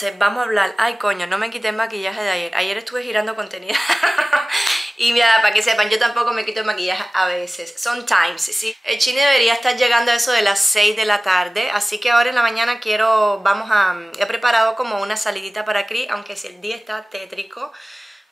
entonces vamos a hablar. Ay, coño, no me quité el maquillaje de ayer. Ayer estuve girando contenido. y mira, para que sepan, yo tampoco me quito el maquillaje a veces. Sometimes, ¿sí? El chini debería estar llegando a eso de las 6 de la tarde. Así que ahora en la mañana quiero, vamos a... He preparado como una salidita para Cris, aunque si el día está tétrico.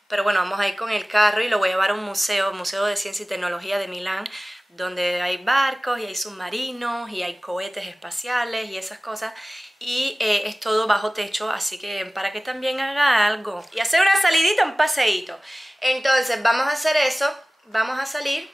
Pero bueno, vamos a ir con el carro y lo voy a llevar a un museo, Museo de Ciencia y Tecnología de Milán, donde hay barcos y hay submarinos y hay cohetes espaciales y esas cosas y eh, es todo bajo techo, así que para que también haga algo. Y hacer una salidita, un paseíto. Entonces vamos a hacer eso, vamos a salir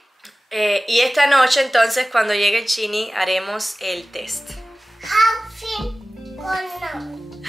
eh, y esta noche entonces cuando llegue el Chini haremos el test. Outfit or no?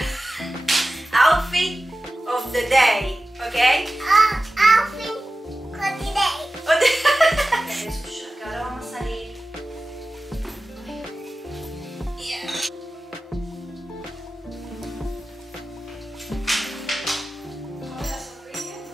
Outfit of the day, ¿ok? Uh, outfit for today. Ahora vamos a salir. Yeah.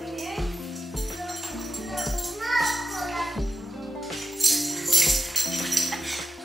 Muy bien.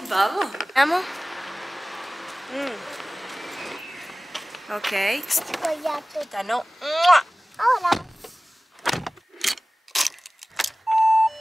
Vamos. Vamos. Mm. Ok. Collato. Esta no.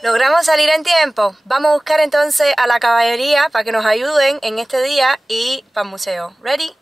Logramos salir en tiempo. Vamos a buscar entonces a la caballería para que nos ayuden en este día y para el museo. ¿Ready?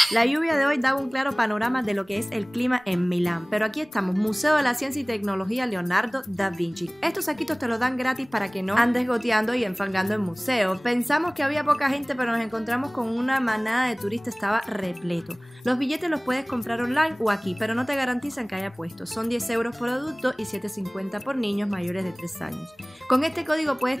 La lluvia de hoy daba un claro panorama de lo que es el clima en Milán, pero aquí estamos, Museo de la Ciencia y Tecnología Leonardo da Vinci. Estos saquitos te los dan gratis para que no andes goteando y enfangando el museo. Pensamos que había poca gente, pero nos encontramos con una manada de turistas, estaba repleto. Los billetes los puedes comprar online o aquí, pero no te garantizan que haya puestos. Son 10 euros por adulto y 7,50 por niños mayores de 3 años. Con este código puedes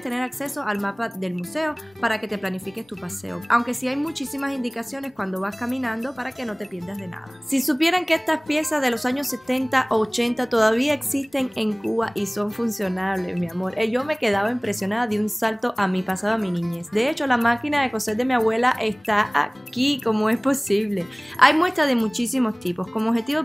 tener acceso al mapa del museo para que te planifiques tu paseo, aunque sí hay muchísimas indicaciones cuando vas caminando para que no te pierdas de nada. Si supieran que estas piezas de los años 70 o 80 todavía existen en Cuba y son funcionables, mi amor, eh, yo me quedaba impresionada de un salto a mi pasado, a mi niñez. De hecho, la máquina de coser de mi abuela está aquí, ¿cómo es posible? Hay muestras de muchísimos tipos. Como objetivo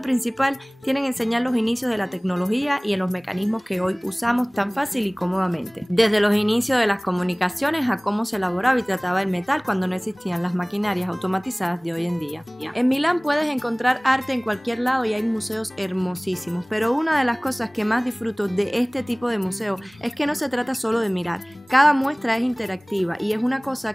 principal tienen enseñar los inicios de la tecnología y en los mecanismos que hoy usamos tan fácil y cómodamente. Desde los inicios de las comunicaciones a cómo se elaboraba y trataba el metal cuando no existían las maquinarias automatizadas de hoy en día. En Milán puedes encontrar arte en cualquier lado y hay museos hermosísimos, pero una de las cosas que más disfruto de este tipo de museo es que no se trata solo de mirar. Cada muestra es interactiva y es una cosa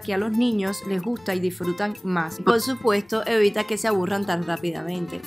que a los niños les gusta y disfrutan más. Por supuesto, evita que se aburran tan rápidamente.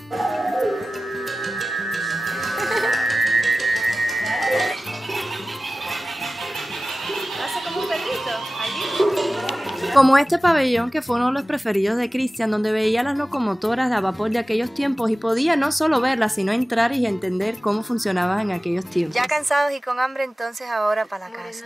Como este pabellón que fue uno de los preferidos de Christian, donde veía las locomotoras de a vapor de aquellos tiempos y podía no solo verlas, sino entrar y entender cómo funcionaban en aquellos tiempos. Ya cansados y con hambre, entonces ahora para la casa.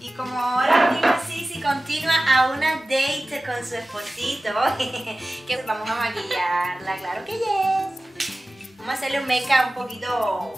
Y como ahora Sisi continúa a una date con su esposito, que vamos a maquillarla, claro que yes. Vamos a hacerle un make-up un poquito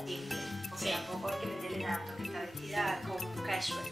o sea, tampoco hay que meterle tanto, que está vestida con casual.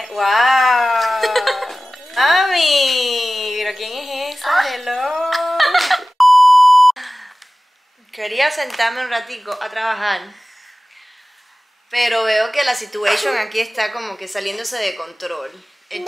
Eh, ¡Wow! ¡Mami! ¿Pero quién es esa? Hello. Quería sentarme un ratico a trabajar. Pero veo que la situación aquí está como que saliéndose de control. El,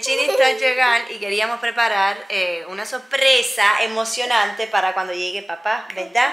chi- chini está a llegar y queríamos preparar eh, una sorpresa emocionante para cuando llegue papá, ¿verdad?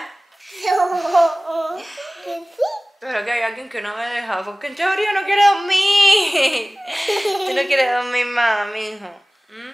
Pero que hay alguien que no me deja, porque en teoría no quiere dormir. Tú no quieres dormir más, mijo. ¿Mm?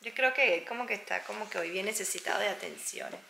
Yo creo que él como que está como que hoy bien necesitado de atenciones.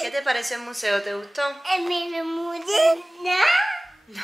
¿Qué te pareció el museo? ¿Te gustó? E mi moderna. No.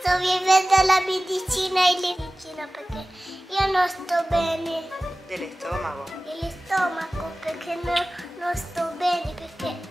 Sto vivendo la medicina e medicina perché io non sto bene. Del estómago. Il stomaco perché no, non sto bene perché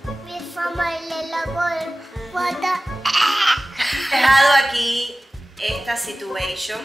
mi fa male la gola. Guarda. Dejado aquí esta situation.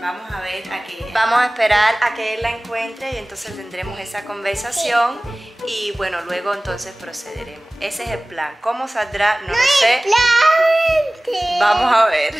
Vamos a ver a qué. Vamos a esperar a que él la encuentre y entonces tendremos esa conversación y bueno, luego entonces procederemos. Ese es el plan. ¿Cómo saldrá? No lo sé. Plante. Vamos a ver.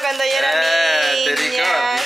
cuando yo era Eh, niña.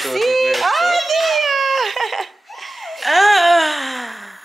Ah.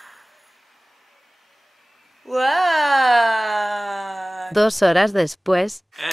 ¡Wow! Dos horas después, Eh.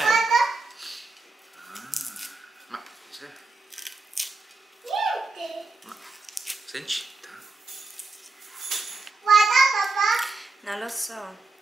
Non lo so,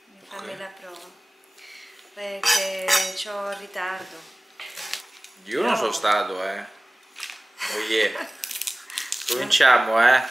mi fammi la prova. Perché ho ritardo. Io non No. sono stato, eh. Oh yeah. Cominciamo, eh.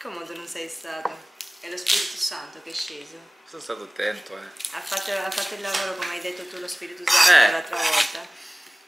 Come tu non sei stato? È lo Spirito Santo che è sceso. Sono stato attento, eh. Ha fatto, ha fatto il lavoro come hai detto tu, lo Spirito Santo, Eh. l'altra volta.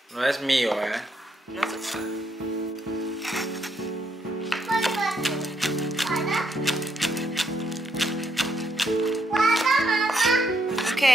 Non è mio, eh. Non so.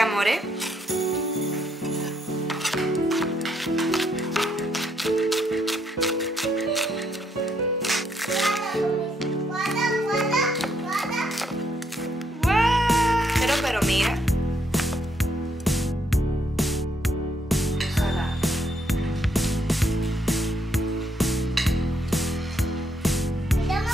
Amore.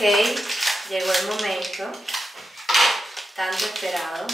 Llegó el momento, tanto esperado.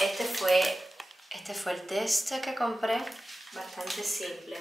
Este fue, este fue el test que compré, bastante simple.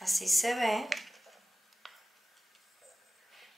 Así se ve.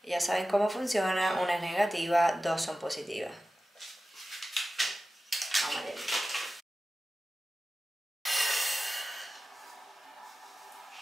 Ya saben cómo funciona, una es negativa, dos son positivas.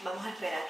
Vamos a esperar.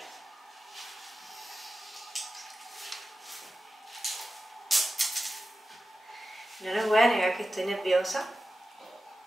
No les voy a negar que estoy nerviosa.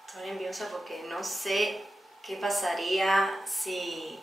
Estoy nerviosa porque no sé qué pasaría si,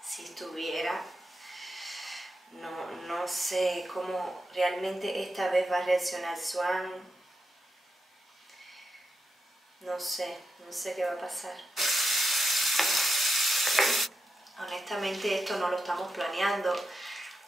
si estuviera. No, no sé cómo realmente esta vez va a reaccionar Swan. No sé, no sé qué va a pasar. Honestamente esto no lo estamos planeando.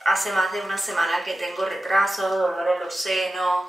Hace más de una semana que tengo retraso, dolor en los senos,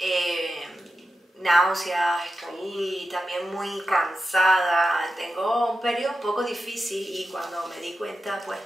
eh, náuseas, estoy también muy cansada. Tengo un periodo un poco difícil y cuando me di cuenta, pues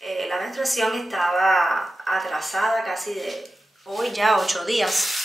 eh, la menstruación estaba atrasada casi de hoy ya ocho días.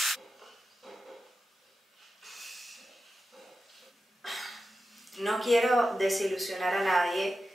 No quiero desilusionar a nadie.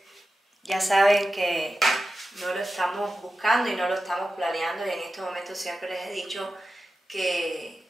Ya saben que no lo estamos buscando y no lo estamos planeando y en este momento siempre les he dicho que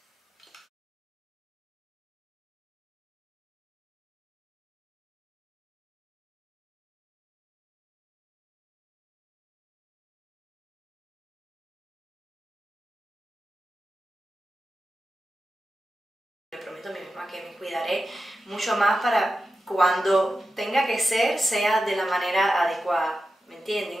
me prometo a mí misma que me cuidaré mucho más para cuando tenga que ser, sea de la manera adecuada, ¿me entienden?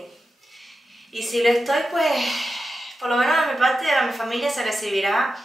Y si lo estoy, pues, por lo menos de mi parte, de mi familia se recibirá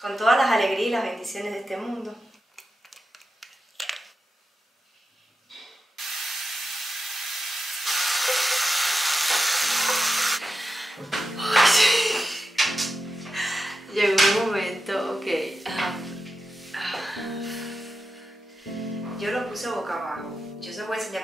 con todas las alegrías y las bendiciones de este mundo.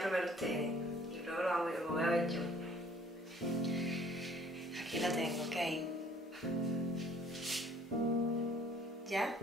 Primero a ustedes y luego lo, hago- lo voy a ver yo. Aquí la tengo, ok. ¿Ya?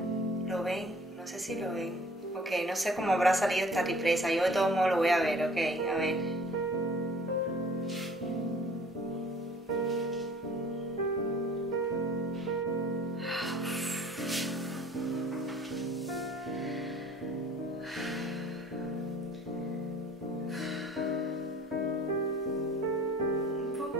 ¿Lo ven? No sé si lo ven. Ok, no sé cómo habrá salido esta represa. Yo de todos modos lo voy a ver, ok. A ver.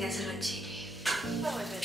Vamos a enseñárselo al chile.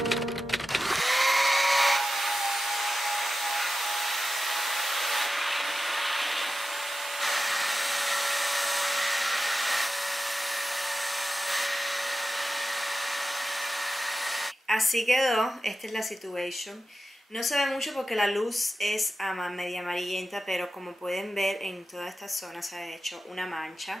Así quedó, esta es la situation. No se ve mucho porque la luz es ama- media amarillenta, pero como pueden ver en toda esta zona se ha hecho una mancha.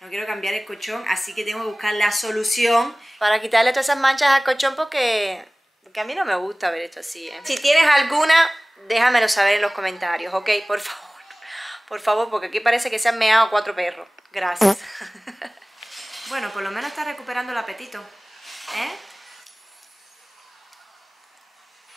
No quiero cambiar el colchón, así que tengo que buscar la solución para quitarle todas esas manchas al colchón porque, porque a mí no me gusta ver esto así. ¿eh? Si tienes alguna, déjamelo saber en los comentarios, ¿ok? Por favor. Por favor, porque aquí parece que se han meado cuatro perros. Gracias. bueno, por lo menos está recuperando el apetito. ¿Eh?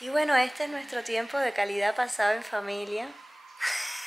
Y bueno, este es nuestro tiempo de calidad pasado en familia.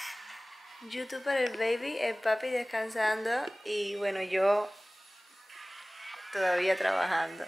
YouTube para el baby, el papi descansando y bueno, yo todavía trabajando.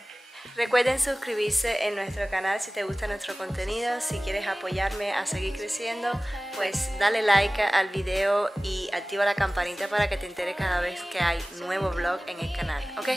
Recuerden suscribirse en nuestro canal si te gusta nuestro contenido. Si quieres apoyarme a seguir creciendo, pues dale like al video y activa la campanita para que te enteres cada vez que hay nuevo vlog en el canal. ¿Ok?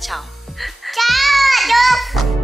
Chao. ¡Chao!